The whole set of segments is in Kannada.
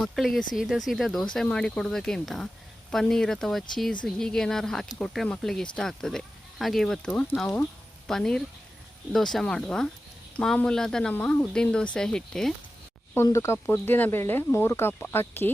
ಮಕ್ಕಳಿಗೆ ಸೀದಾ ಸೀದಾ ದೋಸೆ ಮಾಡಿ ಕೊಡೋದಕ್ಕಿಂತ ಪನ್ನೀರ್ ಅಥವಾ ಚೀಸ್ ಹೀಗೇನಾದ್ರು ಹಾಕಿ ಕೊಟ್ಟರೆ ಮಕ್ಕಳಿಗೆ ಇಷ್ಟ ಆಗ್ತದೆ. ಹಾಗೆ ಇವತ್ತು ನಾವು ಪನ್ನೀರ್ ದೋಸೆ ಮಾಡುವ. ಮಾಮೂಲಾದ ನಮ್ಮ ಉದ್ದಿನ ದೋಸೆ ಹಿಟ್ಟೆ, ಒಂದು ಕಪ್ ಉದ್ದಿನ ಬೇಳೆ, ಮೂರು ಕಪ್ ಅಕ್ಕಿ,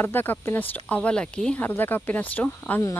ಅರ್ಧ ಕಪ್ಪಿನಷ್ಟು ಅವಲಕ್ಕಿ, ಅರ್ಧ ಕಪ್ಪಿನಷ್ಟು ಅನ್ನ,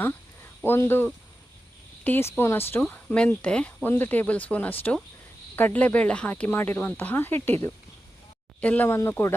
ಒಂದು ಟೀ ಸ್ಪೂನಷ್ಟು ಮೆಂತೆ ಒಂದು ಟೇಬಲ್ ಸ್ಪೂನಷ್ಟು ಕಡಲೆಬೇಳೆ ಹಾಕಿ ಮಾಡಿರುವಂತಹ ಹಿಟ್ಟಿದು. ಎಲ್ಲವನ್ನು ಕೂಡ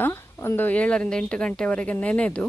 ಒಂದು ಏಳರಿಂದ ಎಂಟು ಗಂಟೆವರೆಗೆ ನೆನೆದು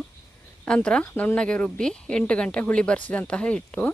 ನಂತರ ನುಣ್ಣಗೆ ರುಬ್ಬಿ ಎಂಟು ಗಂಟೆ ಹುಳಿ ಬರೆಸಿದಂತಹ ಹಿಟ್ಟು.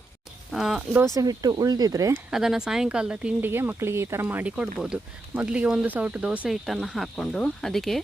ದೋಸೆ ಹಿಟ್ಟು ಉಳಿದಿದ್ರೆ ಅದನ್ನು ಸಾಯಂಕಾಲದ ತಿಂಡಿಗೆ ಮಕ್ಕಳಿಗೆ ಈ ಥರ ಮಾಡಿ ಕೊಡ್ಬೋದು. ಮೊದಲಿಗೆ ಒಂದು ಸೌಟು ದೋಸೆ ಹಿಟ್ಟನ್ನು ಹಾಕ್ಕೊಂಡು ಅದಕ್ಕೆ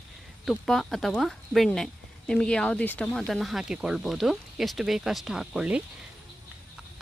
ತುಪ್ಪ ಅಥವಾ ಬೆಣ್ಣೆ, ನಿಮಗೆ ಯಾವುದು ಇಷ್ಟಮೋ ಅದನ್ನು ಹಾಕಿಕೊಳ್ಬೋದು. ಎಷ್ಟು ಬೇಕಷ್ಟು ಹಾಕ್ಕೊಳ್ಳಿ.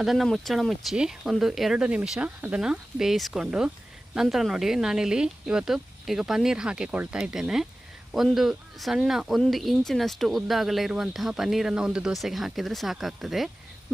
ಅದನ್ನು ಮುಚ್ಚಳ ಮುಚ್ಚಿ ಒಂದು ಎರಡು ನಿಮಿಷ ಅದನ್ನು ಬೇಯಿಸ್ಕೊಂಡು ನಂತರ ನೋಡಿ ನಾನಿಲ್ಲಿ ಇವತ್ತು ಈಗ ಪನ್ನೀರ್ ಹಾಕಿಕೊಳ್ತಾ ಇದ್ದೇನೆ. ಒಂದು ಸಣ್ಣ ಒಂದು ಇಂಚಿನಷ್ಟು ಉದ್ದ ಆಗಲೇ ಇರುವಂತಹ ಪನ್ನೀರನ್ನು ಒಂದು ದೋಸೆಗೆ ಹಾಕಿದರೆ ಸಾಕಾಗ್ತದೆ.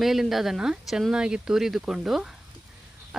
ಮೇಲಿಂದ ಅದನ್ನು ಚೆನ್ನಾಗಿ ತುರಿದುಕೊಂಡು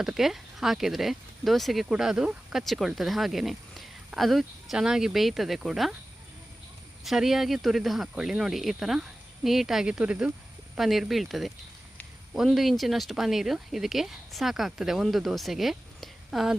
ಅದಕ್ಕೆ ಹಾಕಿದರೆ ದೋಸೆಗೆ ಕೂಡ ಅದು ಕಚ್ಚಿಕೊಳ್ತದೆ ಹಾಗೆಯೇ ಅದು ಚೆನ್ನಾಗಿ ಬೇಯ್ತದೆ ಕೂಡ. ಸರಿಯಾಗಿ ತುರಿದು ಹಾಕ್ಕೊಳ್ಳಿ ನೋಡಿ, ಈ ಥರ ನೀಟಾಗಿ ತುರಿದು ಪನ್ನೀರ್ ಬೀಳ್ತದೆ. ಒಂದು ಇಂಚಿನಷ್ಟು ಪನ್ನೀರು ಇದಕ್ಕೆ ಸಾಕಾಗ್ತದೆ ಒಂದು ದೋಸೆಗೆ.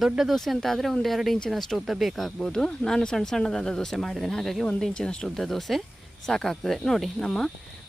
ದೊಡ್ಡ ದೋಸೆ ಅಂತ ಆದರೆ ಒಂದು ಎರಡು ಇಂಚಿನಷ್ಟು ಉದ್ದ ಬೇಕಾಗ್ಬೋದು. ನಾನು ಸಣ್ಣ ಸಣ್ಣದಾದ ದೋಸೆ ಮಾಡಿದ್ದೇನೆ. ಹಾಗಾಗಿ ಒಂದು ಇಂಚಿನಷ್ಟು ಉದ್ದ ದೋಸೆ ಸಾಕಾಗ್ತದೆ. ನೋಡಿ, ನಮ್ಮ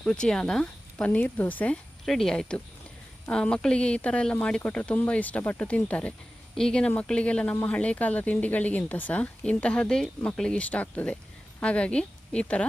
ರುಚಿಯಾದ ಪನ್ನೀರ್ ದೋಸೆ ರೆಡಿ ಆಯಿತು. ಮಕ್ಕಳಿಗೆ ಈ ಥರ ಎಲ್ಲ ಮಾಡಿಕೊಟ್ರೆ ತುಂಬ ಇಷ್ಟಪಟ್ಟು ತಿಂತಾರೆ. ಈಗಿನ ಮಕ್ಕಳಿಗೆಲ್ಲ ನಮ್ಮ ಹಳೆ ಕಾಲದ ತಿಂಡಿಗಳಿಗಿಂತ ಸಹ ಇಂತಹದ್ದೇ ಮಕ್ಕಳಿಗೆ ಇಷ್ಟ ಆಗ್ತದೆ. ಹಾಗಾಗಿ ಈ ಥರ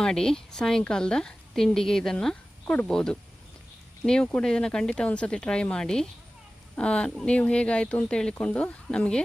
ಮಾಡಿ ಸಾಯಂಕಾಲದ ತಿಂಡಿಗೆ ಇದನ್ನು ಕೊಡ್ಬೋದು. ನೀವು ಕೂಡ ಇದನ್ನು ಖಂಡಿತ ಒಂದು ಸತಿ ಟ್ರೈ ಮಾಡಿ ನೀವು ಹೇಗಾಯಿತು ಅಂತ ಹೇಳಿಕೊಂಡು ನಮಗೆ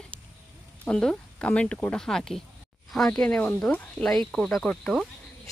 ಒಂದು ಕಮೆಂಟ್ ಕೂಡ ಹಾಕಿ. ಹಾಗೇ ಒಂದು ಲೈಕ್ ಕೂಡ ಕೊಟ್ಟು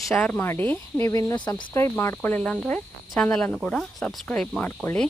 ಶೇರ್ ಮಾಡಿ. ನೀವಿನ್ನೂ ಸಬ್ಸ್ಕ್ರೈಬ್ ಮಾಡ್ಕೊಳ್ಳಿಲ್ಲ ಅಂದರೆ ಚಾನಲನ್ನು ಕೂಡ ಸಬ್ಸ್ಕ್ರೈಬ್ ಮಾಡಿಕೊಳ್ಳಿ.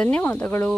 ಧನ್ಯವಾದಗಳು.